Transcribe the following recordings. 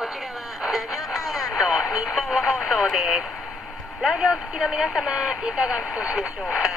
こちらはラジオタイランド日本語放送ですラジオ聴きの皆様いかがお過ごしでしょうか？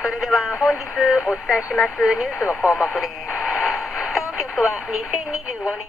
それでは本日お伝えしますニュースの項目です。当局は2025年